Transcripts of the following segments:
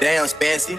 Damn, Spancy.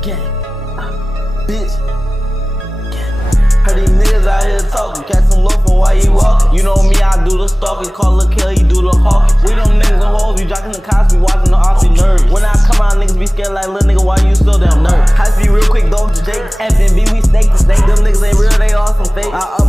Gang. Uh, bitch. Heard these niggas out here talking, catch some loafing while you walking. You know me, I do the stalking, call Lil Kelly, he do the hawking. We them niggas and hoes, you jocking the cops, be watching the Aussie nerves. When I come out, niggas be scared like little nigga, why you so damn nervous? High speed real quick, to Jake, FNB, we snake to snake. Them niggas ain't real, they all some fake. I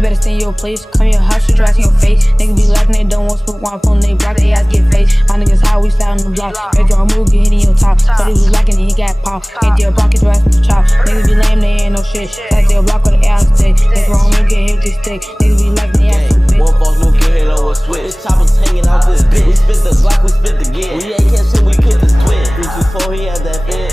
FNB better stay in your place. Come your house, you trash in your face. Niggas be lacking, they don't want smoke, want phone, they block, they ass get face. My niggas high, we slide on the block. Make your move, get hit in your top. But he was lacking, and he got pop. Ain't there block, his ass the chop. Niggas be lame, they ain't no shit. Like they block with the ass stick. Niggas wrong, we get hit with this stick. Niggas be lacking, they ass some bitch. One false move, get hit over a switch. This chopper's hanging out this bitch. We spit the Glock, we spit the gear. We ain't catch him, we killed this twin. 324, he had that fin.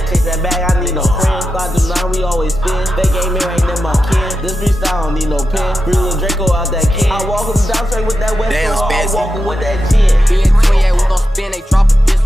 Chase that bag, I need no friend. Slide through nine, we always spin. Fake game here ain't in my kin. This freestyle don't need no pen. Real Draco out that can. I walk him down straight with that west Damn, I walk with that chin. Being 28, we gon' spin, they drop a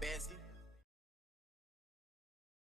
fancy.